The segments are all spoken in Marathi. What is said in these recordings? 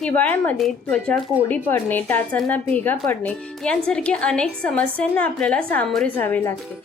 हिवाळ्यामध्ये त्वचा कोरडी पडणे टाचांना भेगा पडणे यांसारख्या अनेक समस्यांना आपल्याला सामोरे जावे लागते.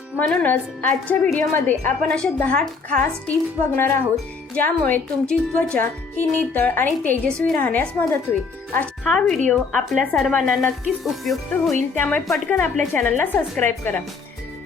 म्हणूनच आजच्या व्हिडिओमध्ये आपण अशा दहा खास टिप्स बघणार आहोत ज्यामुळे तुमची त्वचा ही नितळ आणि तेजस्वी राहण्यास मदत होईल. आज- हा व्हिडिओ आपल्या सर्वांना नक्कीच उपयुक्त होईल त्यामुळे पटकन आपल्या चॅनलला सबस्क्राईब करा.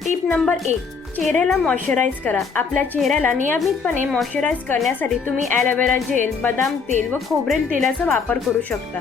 टिप नंबर एक चेहऱ्याला मॉइश्चराईज करा. आपल्या चेहऱ्याला नियमितपणे मॉइश्चराईज करण्यासाठी तुम्ही ॲलोवेरा जेल बदाम तेल व खोबरेल तेलाचा वापर करू शकता.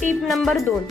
टिप नंबर दोन.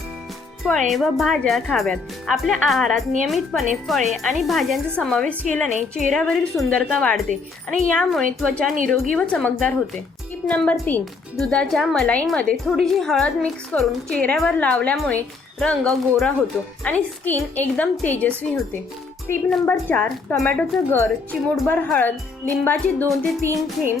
फळे व भाज्या खाव्यात. आपल्या आहारात नियमितपणे फळे आणि भाज्यांचा समावेश केल्याने चेहऱ्यावरील सुंदरता वाढते आणि यामुळे त्वचा निरोगी व चमकदार होते. टिप नंबर तीन. दुधाच्या मलाईमध्ये थोडीशी हळद मिक्स करून चेहऱ्यावर लावल्यामुळे रंग गोरा होतो आणि स्किन एकदम तेजस्वी होते. टिप नंबर चार टोमॅटोचं गर चिमूटभर हळद लिंबाची दोन ते तीन थेंब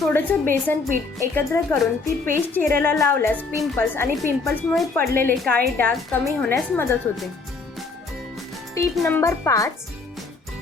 थोडंसं बेसन पीठ एकत्र करून ती पेस्ट चेहऱ्याला लावल्यास पिंपल्स आणि पिंपल्समुळे पडलेले काळे डाग कमी होण्यास मदत होते. टीप नंबर पाच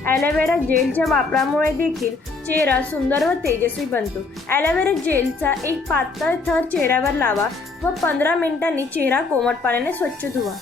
ॲलोवेरा जेलच्या वापरामुळे देखील चेहरा सुंदर व तेजस्वी बनतो. ॲलोवेरा जेलचा एक पातळ थर चेहऱ्यावर लावा व पंधरा मिनिटांनी चेहरा कोमट पाण्याने स्वच्छ धुवा.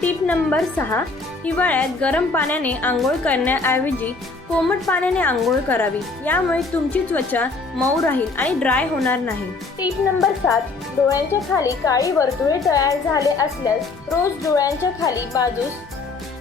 टीप नंबर सहा हिवाळ्यात गरम पाण्याने आंघोळ करण्याऐवजी कोमट पाण्याने आंघोळ करावी. यामुळे तुमची त्वचा मऊ राहील आणि ड्राय होणार नाही. टीप नंबर सात डोळ्यांच्या खाली काळी वर्तुळे तयार झाले असल्यास रोज डोळ्यांच्या खाली बाजूस.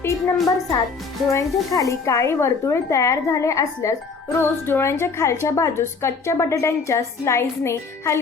टीप नंबर सात डोळ्यांच्या खाली काळी वर्तुळे तयार झाले असल्यास रोज डोळ्यांच्या खालच्या बाजूस कच्च्या बटाट्यांच्या स्लाइसने हल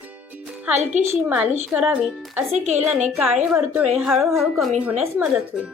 हलकीशी मालिश करावी. असे केल्याने काळे वर्तुळे हळूहळू कमी होण्यास मदत होईल.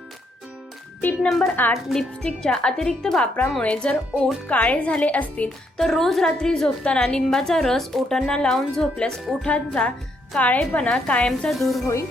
टिप नंबर आठ लिपस्टिकच्या अतिरिक्त वापरामुळे जर ओठ काळे झाले असतील तर रोज रात्री झोपताना लिंबाचा रस ओठांना लावून झोपल्यास ओठांचा काळेपणा कायमचा दूर होईल.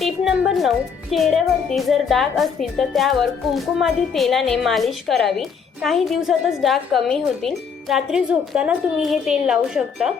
टिप नंबर नऊ चेहऱ्यावरती जर डाग असतील तर त्यावर कुंकुमादी तेलाने मालिश करावी. काही दिवसातच डाग कमी होतील. रात्री झोपताना तुम्ही हे तेल लावू शकता.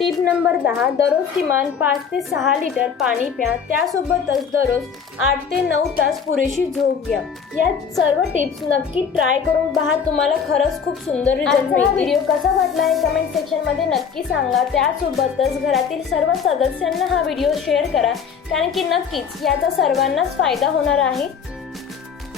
टिप नंबर दहा दररोज किमान पाच ते सहा लिटर पाणी प्या. त्यासोबतच दररोज आठ ते नऊ तास पुरेशी झोप घ्या. या सर्व टिप्स नक्की ट्राय करून पहा. तुम्हाला खरंच खूप सुंदर रिझल्ट व्हिडिओ कसा वाटला आहे कमेंट सेक्शनमध्ये नक्की सांगा. त्यासोबतच घरातील सर्व सदस्यांना हा व्हिडिओ शेअर करा. कारण की नक्कीच याचा सर्वांनाच फायदा होणार आहे.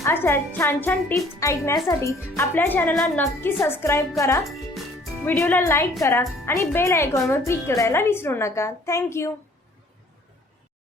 अशा छान छान टिप्स ऐकण्यासाठी आपल्या चॅनलला नक्की सबस्क्राईब करा. व्हिडिओला लाईक करा आणि बेल आयकॉनवर क्लिक करायला विसरू नका. थँक्यू